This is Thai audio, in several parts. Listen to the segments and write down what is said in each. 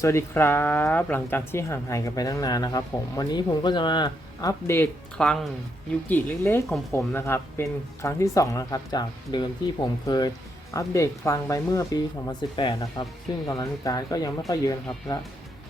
สวัสดีครับ หลังจากที่ห่างหายกันไปตั้งนานนะครับผมวันนี้ผมก็จะมาอัปเดตคลังยูกิเล็กๆของผมนะครับ เป็นครั้งที่2นะครับจากเดิมที่ผมเคยอัปเดตคลังไปเมื่อปี 2018 นะครับ ซึ่งตอนนั้นการ์ดก็ยังไม่ค่อยเยอะนครับและ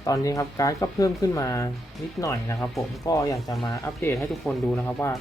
ตอนนี้ครับการ์ดก็เพิ่มขึ้นมานิดหน่อยนะครับ ผมก็อยากจะมาอัปเดตให้ทุกคนดูนะครับว่า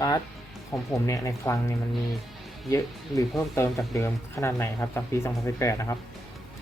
การ์ดของผมเนี่ยในคลังเนี่ยมันมีเยอะหรือเพิ่มเติมจากเดิมขนาดไหนครับจากปี 2018 นะครับ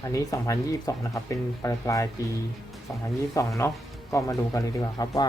อันนี้ 2022 นะครับ เป็นปลายปลายปี 2022 เนาะ ก็มาดูกันเลยดีกว่าครับว่า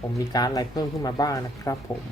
ผมมีการอะไรเพิ่มขึ้นมาบ้างนะครับผม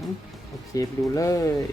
โอเคดูเลย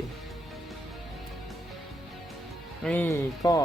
นี่ก็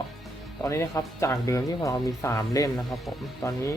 ตอนนี้นะครับจากเดิมที่ของเรามี 3 เล่มนะครับผม ตอนนี้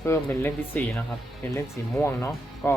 เพิ่มเป็นเล่มที่ 4 นะครับ เป็นเล่มสีม่วงเนาะ ก็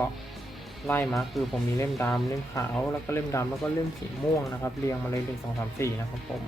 ไล่มาคือผมมีเล่มดำเล่มขาวแล้วก็เล่มดำแล้วก็เล่มสีม่วงนะครับ เรียงมาเลยหนึ่งสองสามสี่นะครับผม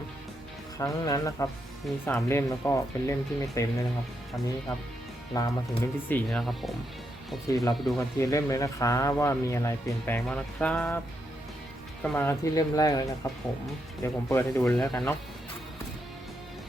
ครั้งนั้นนะครับ มีสามเล่มแล้วก็เป็นเล่มที่ไม่เต็มเลยนะครับ อันนี้ครับลามมาถึงเล่มที่สี่แล้วนะครับ ผม โอเค เราไปดูกันทีเล่มเลยนะคะว่ามีอะไรเปลี่ยนแปลงบ้างนะครับก็มาที่เล่มแรกเลยนะครับ ผม เดี๋ยวผมเปิดให้ดูเลยแล้วกันเนาะ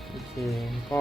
โอเค ก็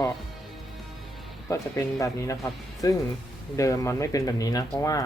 ก็จะเป็นแบบนี้นะครับ ซึ่งเดิมมันไม่เป็นแบบนี้นะ เพราะว่า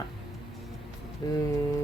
อืม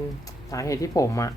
สาเหตุที่ผมอะ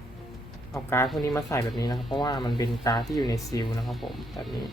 เอาการ์ดพวกนี้มาใส่แบบนี้นะครับ เพราะว่ามันเป็นการ์ดที่อยู่ในซีลนะครับ ผม แบบนี้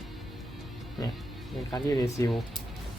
เนี่ยเป็นการที่อยู่ในซีล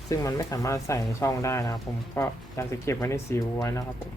ซึ่งมันไม่สามารถใส่ในช่องได้นะครับผมก็อยากจะเก็บไว้ในซีลไว้นะครับผม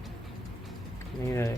นี่เลย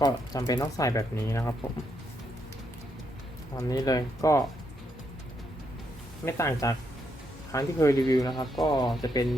ก็จำเป็นต้องใส่แบบนี้นะครับผมตามนี้เลยก็ ไม่ต่างจากครั้งที่เคยรีวิวนะครับ ก็จะเป็น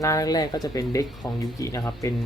หน้าแรกๆก็จะเป็นเด็กของยูกินะครับ เป็น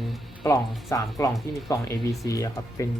กล่อง 3 กล่องที่มีกล่อง A B C อะครับเป็น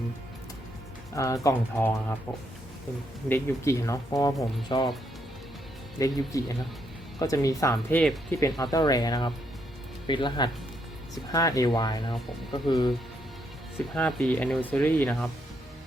กล่องทองครับผม เป็นเด็กยูกิเนาะเพราะว่าผมชอบเด็กยูกินะก็จะมี 3 เทพที่เป็นอัลเทอร์แรนะครับ เป็นรหัส 15 AY นะครับผมก็คือ 15 ปี anniversary นะครับ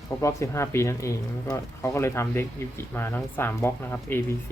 ครบรอบ 15 ปีนั่นเองแล้วก็เขาก็เลยทำเด็กยูกิมาทั้ง 3บล็อกนะครับ A B C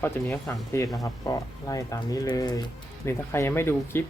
ก็จะมีทั้งสามเทพนะครับ ก็ไล่ตามนี้เลย หรือถ้าใครยังไม่ดูคลิป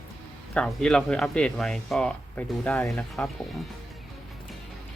เก่าที่เราเคยอัปเดตไว้ก็ไปดูได้เลยนะครับผม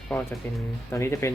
ก็จะเป็นตอนนี้จะเป็น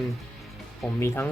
ผมมีทั้ง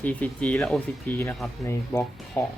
TCG และ OCG นะครับ ในบล็อกของ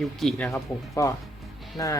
ยูกินะครับ ผมก็หน้า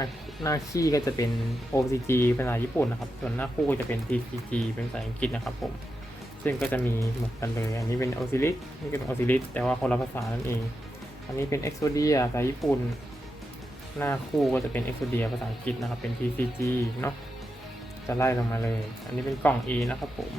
หน้าขี้ก็จะเป็น OCG เป็นภาษาญี่ปุ่นนะครับ ส่วนหน้าคู่ก็จะเป็น TCG เป็นภาษาอังกฤษนะครับผม ซึ่งก็จะมีเหมือนกันเลย อันนี้เป็น Osiris นี่ก็เป็น Osiris แต่ว่าคนละภาษานั่นเอง อันนี้เป็น Exodia ภาษาญี่ปุ่น หน้าคู่ก็จะเป็น Exodia ภาษาอังกฤษนะครับ เป็น TCG เนาะ จะไล่ลงมาเลย อันนี้เป็นกล่อง A นะครับผม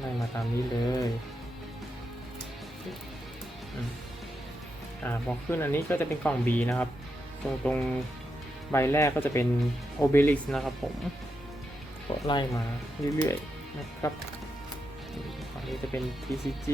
ไล่มาตามนี้เลยอ่าพอขึ้นอันนี้ก็จะเป็นกล่อง B นะครับ ตรงตรงใบแรกก็จะเป็น Obelix นะครับผมก็ไล่มาเรื่อยๆนะครับฝั่งนี้จะเป็น TCG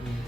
อืม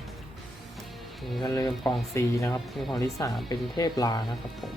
นี่ก็เริ่มกล่อง C นะครับเป็นกล่องที่3เป็นเทพลานะครับผม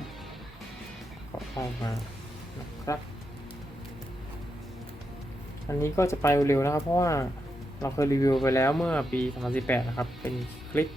ก็เข้ามา นะครับ อันนี้ก็จะไปเร็วนะครับ เพราะว่าเราเคยรีวิวไปแล้วเมื่อปี 2018 นะครับ เป็นคลิป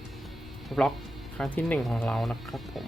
บล็อกครั้งที่ 1 ของเรานะครับผม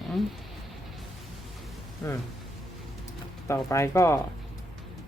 อืมต่อไปก็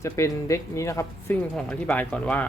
จะเป็นเด็กนี้นะครับ ซึ่งผมอธิบายก่อนว่า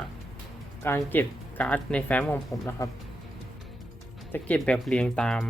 การเก็บการ์ดในแฟ้มของผมนะครับ จะเก็บแบบเรียงตาม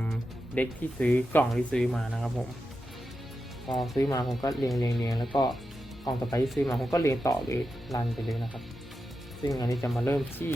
เด็กที่ซื้อกล่องที่ซื้อมานะครับผม พอซื้อมาผมก็เรียงเรียงเรียงแล้วก็กล่องต่อไปที่ซื้อมาผมก็เรียงต่อเลยรันไปเลยนะครับ ซึ่งอันนี้จะมาเริ่มที่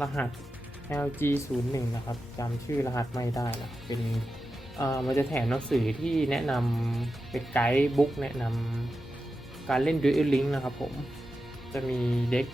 รหัส LG 0 1 นะครับจำชื่อรหัสไม่ได้นะเป็นเอ่อมันจะแถมหนังสือที่แนะนำเป็นไกด์บุ๊กแนะนำการเล่น Duel Link นะครับผมจะมีเด็ก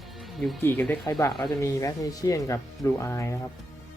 ยูกิกับเด็กไคบะก็จะมีแบทเนเชียนกับ Blue Eye นะครับ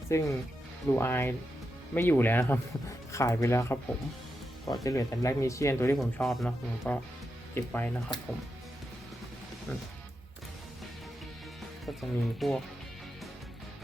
ซึ่ง Blue Eye ไม่อยู่แล้วนะครับ ขายไปแล้วครับผม ก็จะเหลือแต่แบล็กเนเชียนตัวที่ผมชอบเนาะผมก็เก็บไว้นะครับผม ก็จะมีพวก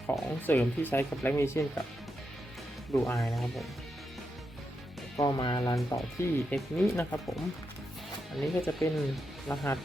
ของเสริมที่ใช้กับแบล็กเนเชียนกับ Blue Eye นะครับผม ก็มารันต่อที่ X นี้นะครับผม อันนี้ก็จะเป็นรหัส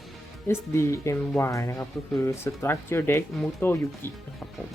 SDMY นะครับ ก็คือ Structure Deck Muto Yuki นะครับผม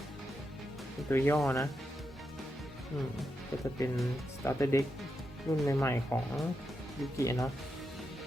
เป็นตัวย่อนะ อืม ก็จะเป็น Starter Deck รุ่นใหม่ๆของ Yuki เนาะ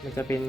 มันจะเป็น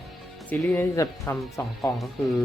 2ซีรีส์นี้จะทำสองกล่องก็คือ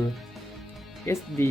SD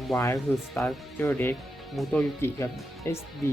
MY ก็คือ Starter Deck Muto Yuki กับ SD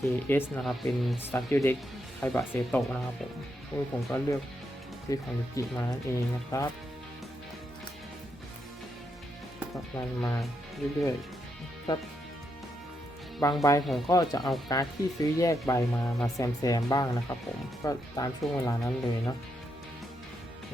KS นะครับ เป็น Starter Deck ไคบะเซโตะนะครับผมโอ้ยผมก็เลือกที่ของยูกิมาเองนะครับก็รันมาเรื่อยๆครับ บางใบผมก็จะเอาการ์ดที่ซื้อแยกใบมามาแซมแซมๆบ้างนะครับ ผมก็ตามช่วงเวลานั้นเลยเนาะ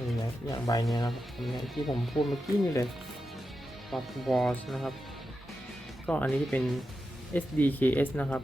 นี่แหละอย่างใบเนี้ยนะครับเนี่ยที่ผมพูดเมื่อกี้นี่เลยปับวอสนะครับ ก็อันนี้เป็น SDKS นะครับ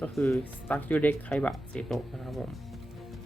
ก็คือ Structure Deck ไคบะเซโตะนะครับผม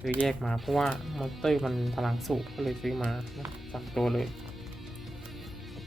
ซื้อแยกมาเพราะว่ามอนเตอร์มันพลังสูงก็เลยซื้อมานะสามตัวเลย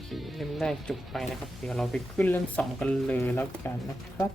โอเคเล่มแรกจบไปนะครับ เดี๋ยวเราไปขึ้นเล่มสองกันเลยแล้วกันนะครับ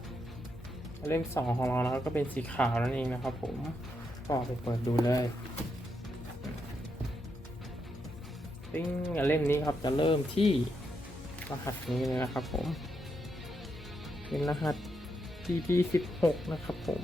เล่มสองของเรานะครับก็เป็นสีขาวนั่นเองนะครับผมก็ไปเปิดดูเลยซึ่งเล่มนี้ครับจะเริ่มที่รหัสนี้เลยนะครับผม เป็นรหัส PP 16 นะครับผม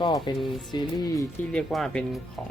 ก็เป็นซีรีส์ที่เรียกว่าเป็นของ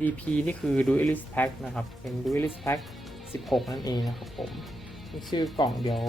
DP นี่คือ Duelist Pack นะครับ เป็น Duelist Pack 16 นั่นเองนะครับผมชื่อกล่องเดี๋ยว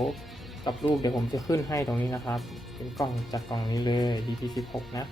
กับรูปเดี๋ยวผมจะขึ้นให้ตรงนี้นะครับ เป็นกล่องจากกล่องนี้เลย DP 16 นะ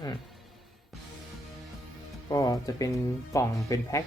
อืมก็จะเป็นกล่องเป็นแพ็ค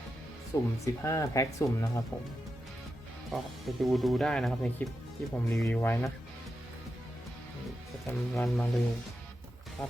สุ่ม 15 แพ็คสุ่มนะครับผม ก็ไปดูดูได้นะครับในคลิปที่ผมรีวิวไว้นะนี่ก็จะรันมาเลยครับ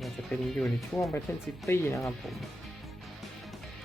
มันจะเป็นอยู่ในช่วง Battle City นะครับผม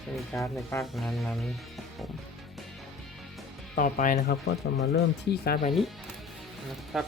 จะมีการ์ดในภาคนั้นนั้นผมต่อไปนะครับก็จะมาเริ่มที่การ์ดใบนี้นะครับ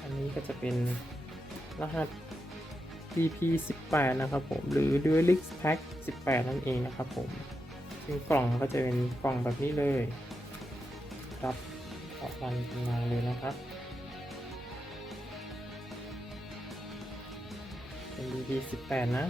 อันนี้ก็จะเป็นรหัส DP 18นะครับผม หรือ Duelix Pack 18 นั่นเองนะครับผม ซึ่งกล่องก็จะเป็นกล่องแบบนี้เลยครับออกรันมาเลยนะครับเป็น DP 18 นะ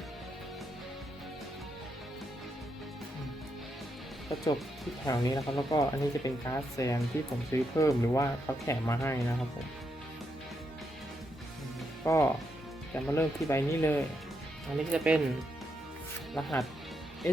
ก็จบที่แถวนี้นะครับ แล้วก็อันนี้จะเป็นการ์ดแซมที่ผมซื้อเพิ่มหรือว่าเขาแถมมาให้นะครับผมก็จะมาเริ่มที่ใบนี้เลย อันนี้จะเป็นรหัส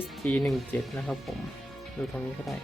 ST 1 7 นะครับผม ดูตรงนี้ก็ได้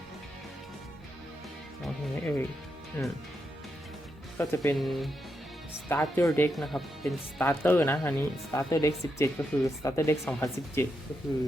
มองเห็นไหมเอ่ยอืมก็จะเป็น starter deck นะครับ เป็น starter นะ อันนี้ starter deck 17 ก็คือ starter deck 2017 ก็คือ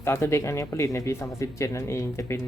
starter deck อันนี้ผลิตในปี 2017 นั่นเองจะเป็น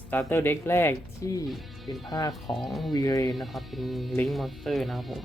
starter deck แรกที่เป็นภาคของ v r a นะครับ เป็น link monster นะครับผม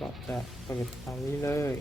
ก็จะเปิดตามนี้เลย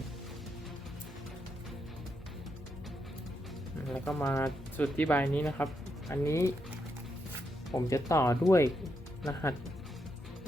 แล้วก็มาสุดที่ใบนี้นะครับ อันนี้ผมจะต่อด้วยรหัส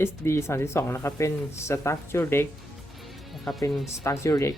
SD 32นะครับ เป็น structure deck นะครับ เป็น structure deck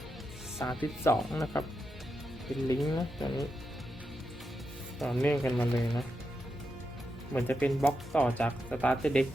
32 นะครับ เป็นลิงก์นะตัวนี้ต่อเนื่องกันมาเลยนะ เหมือนจะเป็นบล็อกต่อจาก starter deck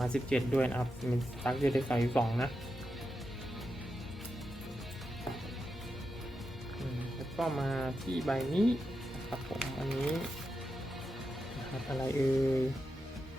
2017 ด้วยนะครับเป็น structure deck 32นะอืมแล้วก็มาที่ใบนี้นะครับผมอันนี้รหัสอะไรเอ่ย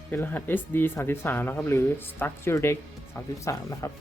เป็นรหัส SD 33 นะครับ หรือ Structure Deck 33 นะครับ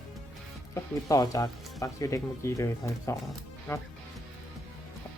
ก็คือต่อจาก Structure Deck เมื่อกี้เลย 32เนาะ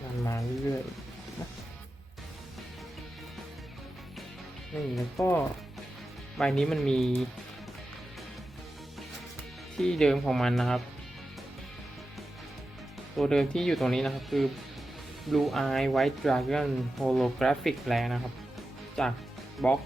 มันมาเรื่อยๆนะนี่แล้วก็ใบนี้มันมี ที่เดิมของมันนะครับ ตัวเดิมที่อยู่ตรงนี้นะครับคือ Blue Eye White Dragon Holographic แล้วนะครับ จากบล็อก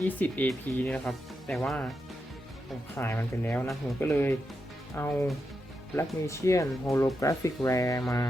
20 AP เนี่ยนะครับ แต่ว่าผมขายมันไปแล้วนะ ผมก็เลยเอา Black Magician Holographic Rare มา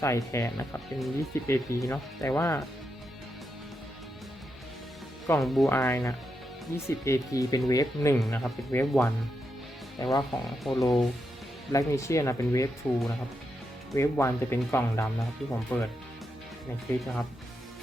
ใส่แทนนะครับ เป็น 20 AP เนาะแต่ว่ากล่อง Blue Eye นะ 20 AP เป็นเวฟ1นะครับ เป็นเวฟ1 แต่ว่าของ Holo Black Magician นะเป็นเวฟ2นะครับ เวฟ1จะเป็นกล่องดำนะครับ ที่ผมเปิดในคลิปนะครับ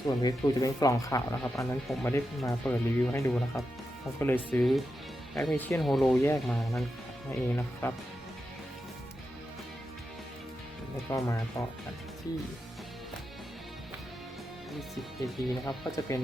ส่วนเวฟทูจะเป็นกล่องขาวนะครับ อันนั้นผมไม่ได้มาเปิดรีวิวให้ดูนะครับ ผมก็เลยซื้อแบล็กมิเชียนโฮโลแยกมานั่นเองนะครับ แล้วก็มาต่อกันที่20 AP นะครับ ก็จะเป็น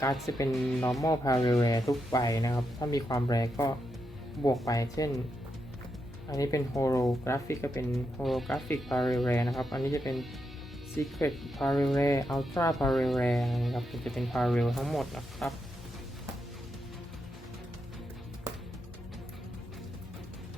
การ์ดจะเป็น normal Parallel ทุกใบนะครับ ถ้ามีความแรก็บวกไปเช่น อันนี้เป็น holographic ก็เป็น holographic Parallel นะครับ อันนี้จะเป็น Secret Parallel Ultra Parallel นะครับจะเป็น Parallel ทั้งหมดนะครับ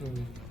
อืม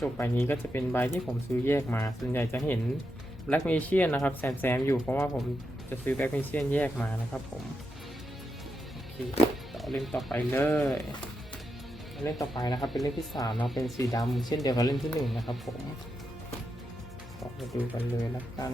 จกใบนี้ก็จะเป็นใบที่ผมซื้อแยกมา ส่วนใหญ่จะเห็น Black Magician นะครับแซมแซมอยู่เพราะว่าผมจะซื้อ Black Magician แยกมานะครับผมโอเคต่อเล่มต่อไปเลยเล่มต่อไปนะครับ เป็นเล่มที่สามเนาะเป็นสีดำเช่นเดียวกับเล่มที่หนึ่งนะครับผมก็มาดูกันเลยแล้วกัน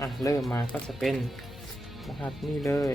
อะเริ่มมาก็จะเป็นรหัสนี่เลย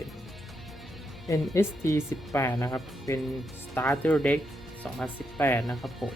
NST 18 นะครับ เป็น Starter Deck 2018 นะครับผม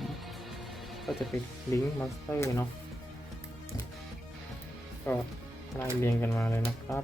ก็จะเป็น Link Master เนาะ ก็ไล่เรียงกันมาเลยนะครับ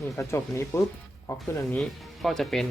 นี่พอจบนี้ปุ๊บพอขึ้นอันนี้ก็จะเป็น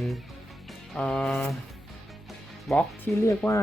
บล็อกที่เรียกว่า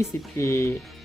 20 ปี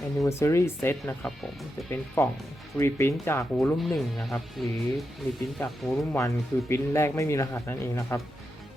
anniversary set นะครับผมจะเป็นกล่อง reprint จาก volume 1 นะครับ หรือ reprint จาก volume 1 คือปริ้นแรกไม่มีรหัสนั่นเองนะครับ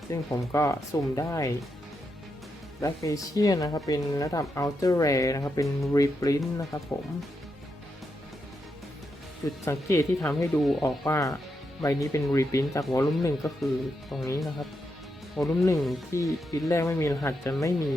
ซึ่งผมก็สุ่มได้ Black Magician นะครับ เป็นระดับ Outer Rare นะครับ เป็น reprint นะครับผม จุดสังเกตที่ทำให้ดูออกว่าใบนี้เป็น reprint จาก volume 1 ก็คือตรงนี้นะครับ volume 1 ที่ปริ้นแรกไม่มีรหัสจะไม่มี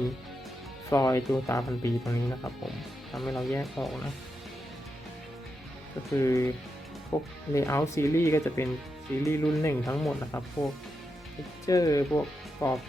ฟลอยตัวตาพันปีตรงนี้นะครับผมทำให้เราแยกออกนะ ก็คือพวก layout series ก็จะเป็นซีรีส์รุ่นหนึ่งทั้งหมดนะครับ พวก picture พวกกรอบ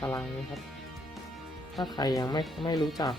พลังนะครับ ถ้าใครยังไม่ไม่รู้จัก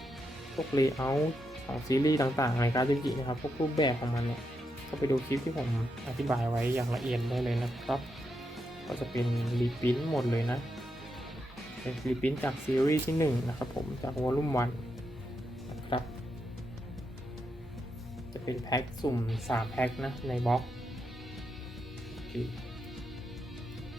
พวก layout ของซีรีส์ต่างๆในการ์ดจินะครับ พวกรูปแบบของมันเนี่ย ก็ไปดูคลิปที่ผมอธิบายไว้อย่างละเอียดได้เลยนะครับ ก็จะเป็นรีพิ้นหมดเลยนะ เป็นรีพินจากซีรีส์ที่1นะครับผมจากวอลลุ่ม1นนะครับ จะเป็นแพ็คสุ่ม 3 แพ็คนะ ในบล็อก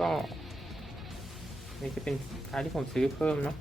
ก็นี่จะเป็นการดที่ผมซื้อเพิ่มเนาะ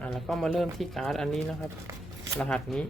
อะแล้วก็มาเริ่มที่การ์ดอันนี้นะครับ รหัสนี้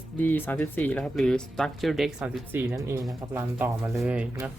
SD 34นะครับ หรือ Structure Deck 34 นั่นเองนะครับ รันต่อมาเลยนะ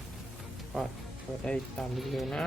ก็เปิดได้ตามนี้เลยนะ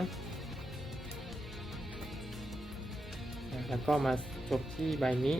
แล้วก็มาจบที่ใบนี้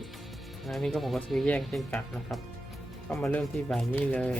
นะนี่ก็ผมก็ซื้อแยกเช่นกันนะครับ ก็มาเริ่มที่ใบนี้เลย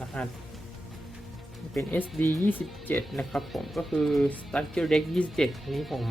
รหัสเป็น SD 27 นะครับผมก็คือ Structure Deck 27 อันนี้ผม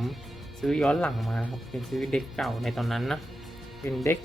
ซื้อย้อนหลังมาครับ เป็นซื้อเด็กเก่าในตอนนั้นนะ เป็นเด็ก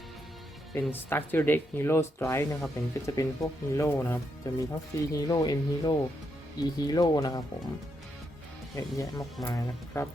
เป็น structure deck hero strike นะครับ เป็นก็จะเป็นพวก hero นะครับ จะมีทั้ง C hero M hero E hero นะครับผมเยอะแยะมากมายนะครับ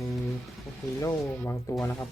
มีพวก hero บางตัวนะครับ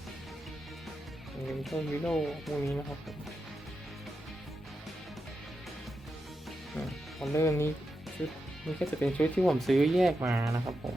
เป็นพวก hero พวกนี้นะครับคอะพอเริ่มนี้ชุดนี่ก็จะเป็นชุดที่ผมซื้อแยกมานะครับผม